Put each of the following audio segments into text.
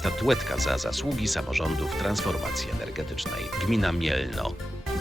Statuetka za zasługi samorządu w transformacji energetycznej. Gmina Mielno.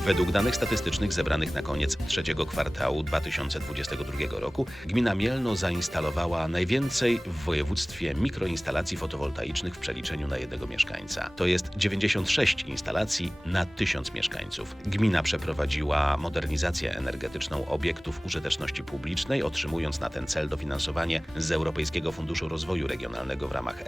Według danych statystycznych zebranych na koniec trzeciego kwartału 2022 roku, gmina Mielno zainstalowała najwięcej w województwie mikroinstalacji fotowoltaicznych w przeliczeniu na jednego mieszkańca. To jest 96 instalacji na 1000 mieszkańców. Gmina przeprowadziła modernizację energetyczną obiektów użyteczności publicznej, otrzymując na ten cel dofinansowanie z Europejskiego Funduszu Rozwoju Regionalnego w ramach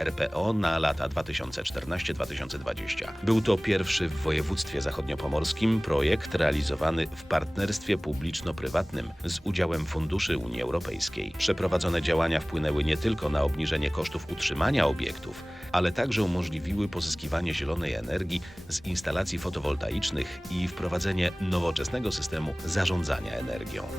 RPO na lata 2014-2020. Był to pierwszy w województwie zachodniopomorskim projekt realizowany w partnerstwie publiczno-prywatnym z udziałem funduszy Unii Europejskiej. Przeprowadzone działania wpłynęły nie tylko na obniżenie kosztów utrzymania obiektów, ale także umożliwiły pozyskiwanie zielonej energii z instalacji fotowoltaicznych i wprowadzenie nowoczesnego systemu zarządzania energią.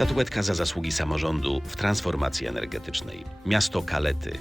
Statuetka za zasługi samorządu w transformacji energetycznej. Miasto Kalety.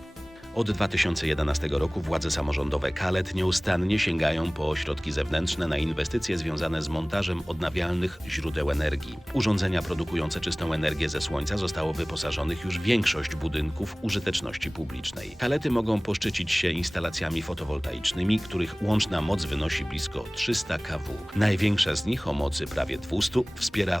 Od 2011 roku władze samorządowe Kalet nieustannie sięgają po środki zewnętrzne na inwestycje związane z montażem odnawialnych źródeł energii. Urządzenia produkujące czystą energię ze słońca zostało wyposażonych już większość budynków użyteczności publicznej. Kalety mogą poszczycić się instalacjami fotowoltaicznymi, których łączna moc wynosi blisko 300 kW. Największa z nich o mocy prawie 200 wspiera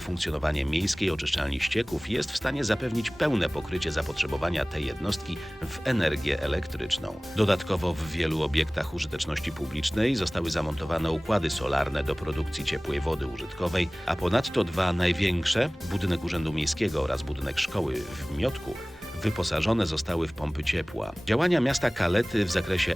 funkcjonowanie miejskiej oczyszczalni ścieków i jest w stanie zapewnić pełne pokrycie zapotrzebowania tej jednostki w energię elektryczną. Dodatkowo w wielu obiektach użyteczności publicznej zostały zamontowane układy solarne do produkcji ciepłej wody użytkowej, a ponadto dwa największe, budynek Urzędu Miejskiego oraz budynek szkoły w Miotku, wyposażone zostały w pompy ciepła. Działania miasta Kalety w zakresie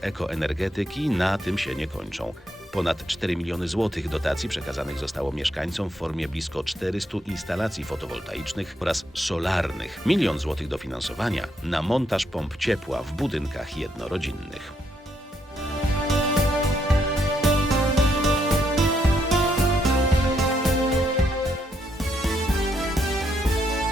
ekoenergetyki na tym się nie kończą. Ponad 4 miliony złotych dotacji przekazanych zostało mieszkańcom w formie blisko 400 instalacji fotowoltaicznych oraz solarnych. Milion złotych dofinansowania na montaż pomp ciepła w budynkach jednorodzinnych.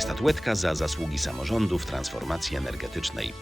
Statuetka za zasługi samorządu w transformacji energetycznej.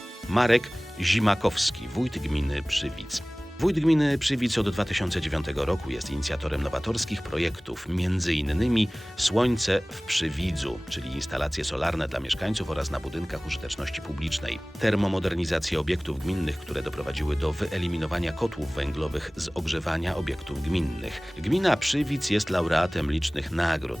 Marek Zimakowski, wójt gminy Przywic. Wójt gminy Przywic od 2009 roku jest inicjatorem nowatorskich projektów, m.in. Słońce w Przywidzu, czyli instalacje solarne dla mieszkańców oraz na budynkach użyteczności publicznej, termomodernizację obiektów gminnych, które doprowadziły do wyeliminowania kotłów węglowych z ogrzewania obiektów gminnych. Gmina Przywic jest laureatem licznych nagród,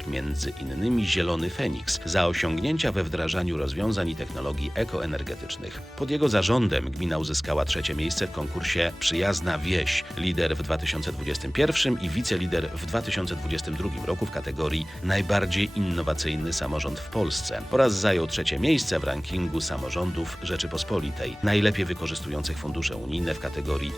m.in. Zielony Feniks, za osiągnięcia we wdrażaniu rozwiązań i technologii ekoenergetycznych. Pod jego zarządem gmina uzyskała trzecie miejsce w konkursie Przyjazna Wieś, lider w 2021 i wicelider w 2022 roku w kategorii Najbardziej innowacyjny samorząd w Polsce oraz zajął trzecie miejsce w rankingu samorządów Rzeczypospolitej, najlepiej wykorzystujących fundusze unijne w kategorii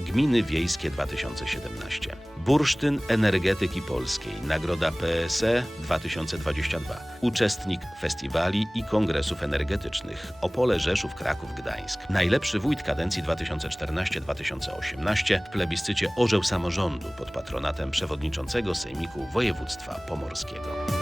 Gminy Wiejskie 2017. Bursztyn Energetyki Polskiej, Nagroda PSE 2022, uczestnik festiwali i kongresów energetycznych Opole, Rzeszów, Kraków, Gdańsk. Najlepszy wójt kadencji 2014-2018 w plebiscycie Orzeł Samorządu pod patronatem przewodniczącego Sejmiku Województwa Pomorskiego.